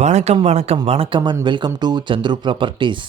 வணக்கம் வணக்கம் வணக்கம் and welcome to Chandru properties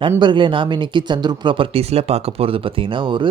நண்பர்களே நாம் இன்றைக்கி சந்துரு ப்ராப்பர்ட்டிஸில் பார்க்க போகிறது பார்த்திங்கன்னா ஒரு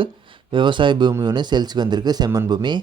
விவசாய பூமி ஒன்று சேல்ஸுக்கு வந்திருக்கு. செம்மன் பூமி.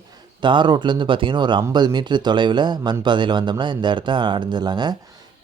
தார் ரோட்லேருந்து பார்த்திங்கன்னா ஒரு ஐம்பது மீட்ரு தொலைவில் மண் பாதையில் வந்தோம்னா இந்த இடத்த அடைஞ்சிடலாங்க.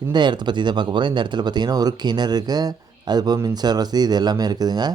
இந்த இடத்த பற்றி தான் பார்க்க போகிறோம் இந்த இடத்துல பார்த்திங்கன்னா ஒரு கிணறு இருக்குது அது போக மின்சார வசதி இது எல்லாமே இருக்குதுங்க.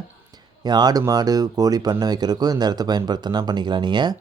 ஆடு மாடு கோழி பண்ணை வைக்கிறதுக்கும் இந்த இடத்த பயன்படுத்தினா பண்ணிக்கலாம் நீங்கள்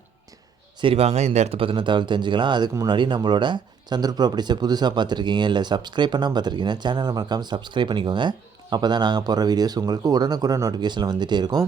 சரி வாங்க இந்த இடத்த பற்றின தகவல் தெரிஞ்சுக்கலாம். அதுக்கு முன்னாடி நம்மளோட சந்திர ப்ராப்பர்ட்டிஸை புதுசாக பார்த்துருக்கீங்க இல்லை சப்ஸ்கிரைப் பண்ணால் பார்த்துருக்கீங்க சேனலை மறக்காமல் சப்ஸ்கிரைப் பண்ணிக்கோங்க. அப்போ தான் நாங்கள் போடுற வீடியோஸ் உங்களுக்கு உடனுக்குடன் நோட்டிஃபிகேஷன் வந்துகிட்டே இருக்கும்.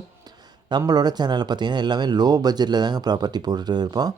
நம்மளோட சேனலில் பார்த்தீங்கன்னா எல்லாமே லோ பட்ஜெட்டில் தாங்க ப்ராப்பர்ட்டி போட்டுட்டு இருப்போம்.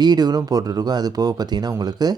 வீடுகளும் போட்டுட்ருக்கோம் அது போக பார்த்தீங்கன்னா உங்களுக்கு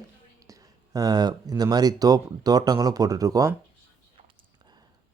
இந்த மாதிரி தோ தோட்டங்களும் போட்டுட்ருக்கோம்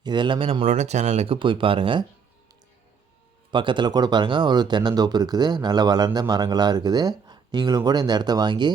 இது எல்லாமே நம்மளோட சேனலுக்கு போய் பாருங்கள் பக்கத்தில் கூட பாருங்கள் ஒரு தென்னந்தோப்பு இருக்குது. நல்லா வளர்ந்த மரங்களாக இருக்குது. நீங்களும் கூட இந்த இடத்த வாங்கி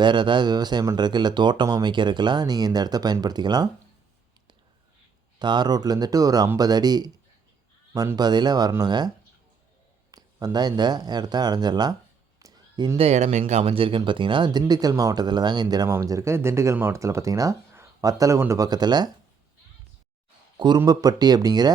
வேறு ஏதாவது விவசாயம் பண்ணுறதுக்கு இல்லை தோட்டம் அமைக்கிறதுக்கெல்லாம் நீங்கள் இந்த இடத்த பயன்படுத்திக்கலாம். தார் ரோட்லேருந்துட்டு ஒரு ஐம்பது அடி மண் பாதையில் வரணுங்க. வந்தால் இந்த இடத்த அடைஞ்சிடலாம். இந்த இடம் எங்கே அமைஞ்சிருக்குன்னு பார்த்தீங்கன்னா திண்டுக்கல் மாவட்டத்தில் தாங்க இந்த இடம் அமைஞ்சிருக்கு. திண்டுக்கல் மாவட்டத்தில் பார்த்தீங்கன்னா வத்தலகுண்டு பக்கத்தில் குறும்பப்பட்டி அப்படிங்கிற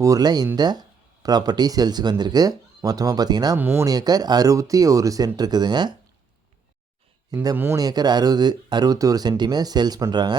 ஊரில் இந்த ப்ராப்பர்ட்டி சேல்ஸுக்கு வந்திருக்கு. மொத்தமாக பார்த்தீங்கன்னா மூணு ஏக்கர் அறுபத்தி ஒரு சென்ட் இருக்குதுங்க. இந்த மூணு ஏக்கர் அறுபது அறுபத்தி ஒரு சென்ட்டுமே சேல்ஸ் பண்ணுறாங்க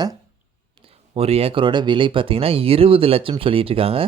ஒரு ஏக்கரோட விலை பார்த்தீங்கன்னா இருபது லட்சம் சொல்லிகிட்ருக்காங்க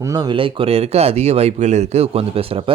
இன்னும் விலை குறையறதுக்கு அதிக வாய்ப்புகள் இருக்குது உட்காந்து பேசுகிறப்ப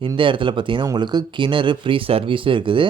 இந்த இடத்துல பார்த்தீங்கன்னா உங்களுக்கு கிணறு ஃப்ரீ சர்வீஸும் இருக்குது.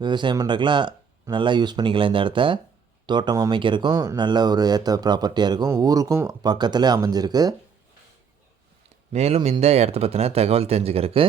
விவசாயம் பண்ணுறக்கெலாம் நல்லா யூஸ் பண்ணிக்கலாம் இந்த இடத்த. தோட்டம் அமைக்கிறதுக்கும் நல்ல ஒரு ஏற்ற ப்ராப்பர்ட்டியாக இருக்கும். ஊருக்கும் பக்கத்தில் அமைஞ்சிருக்கு. மேலும் இந்த இடத்த பற்றின தகவல் தெரிஞ்சுக்கிறதுக்கு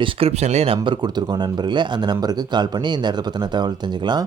டிஸ்கிரிப்ஷன்லேயே நம்பர் கொடுத்துருக்கோம் நண்பர்களே. அந்த நம்பருக்கு கால் பண்ணி இந்த இடத்த பற்றின தகவல் தெரிஞ்சுக்கலாம்.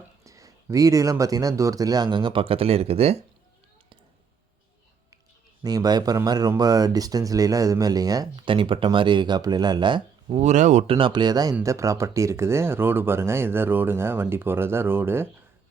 வீடுலாம் பார்த்திங்கன்னா தூரத்துலேயே அங்கங்கே பக்கத்தில் இருக்குது. நீங்கள் பயப்படுற மாதிரி ரொம்ப டிஸ்டன்ஸ்லாம் எதுவுமே இல்லைங்க. தனிப்பட்ட மாதிரி இருக்காப்புலாம் இல்லை. ஊரை ஒட்டுனாப்புலேயே தான் இந்த ப்ராப்பர்ட்டி இருக்குது. ரோடு பாருங்கள் இதுதான் ரோடுங்க வண்டி போகிறது தான் ரோடு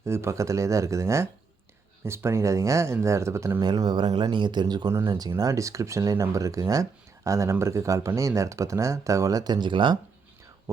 இது பக்கத்துலேயே தான் இருக்குதுங்க. மிஸ் பண்ணிடாதீங்க. இந்த இடத்த பற்றின மேலும் விவரங்களை நீங்கள் தெரிஞ்சுக்கணும்னு நினச்சிங்கன்னா டிஸ்கிரிப்ஷன்லேயே நம்பர் இருக்குதுங்க அந்த நம்பருக்கு கால் பண்ணி இந்த இடத்த பற்றின தகவலை தெரிஞ்சுக்கலாம்.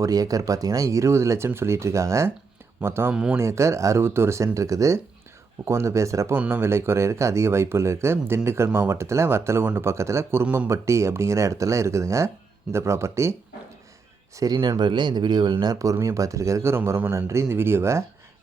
ஒரு ஏக்கர் பார்த்திங்கன்னா இருபது லட்சம் சொல்லிகிட்டு இருக்காங்க. மொத்தமாக மூணு ஏக்கர் அறுபத்தோரு சென்ட் இருக்குது. உட்காந்து பேசுகிறப்ப இன்னும் விலை குறையிறதுக்கு அதிக வாய்ப்புகள் இருக்குது திண்டுக்கல் மாவட்டத்தில் வத்தலகுண்டு பக்கத்தில் குறும்பம்பட்டி அப்படிங்கிற இடத்துல இருக்குதுங்க இந்த ப்ராப்பர்ட்டி சரி நண்பர்களே இந்த வீடியோ நேரம் பொறுமையாக பார்த்துருக்கிறதுக்கு ரொம்ப ரொம்ப நன்றி. இந்த வீடியோவை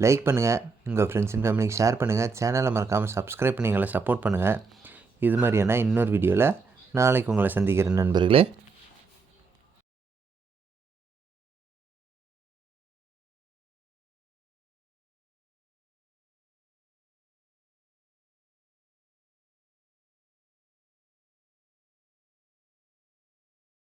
லைக் பண்ணுங்கள் உங்கள் ஃப்ரெண்ட்ஸ் அண்ட் ஃபேமிலிக்கு ஷேர் பண்ணுங்கள் சேனலை மறக்காமல் சப்ஸ்கிரைப் பண்ணி எங்களை சப்போர்ட் பண்ணுங்கள் இது மாதிரியான இன்னொரு வீடியோவில் நாளைக்கு உங்களை சந்திக்கிறேன் நண்பர்களே.